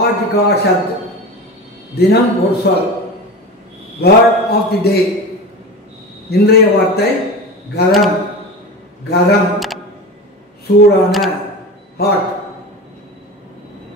आज का शब्द தினம் ஒரு சொல். வேர்ட் ஆஃப் தி டே இன்றைய வார்த்தை கரம் கரம் சூடான ஹாட்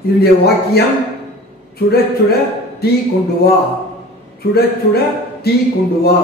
இதனுடைய வாக்கியம் சுட சுட டீ கொண்டு வா. சுட சுட டீ கொண்டு வா.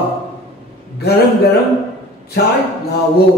கரம் கரம் சாய் லாவோ.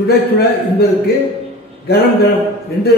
சுட சுட என்பதற்கு கரம் கரம் ரெண்டு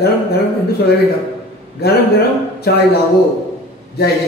கரம் கரம் என்று சொல்ல வேண்டும். கரம் கரம் சாய் லாவோ ஜெய்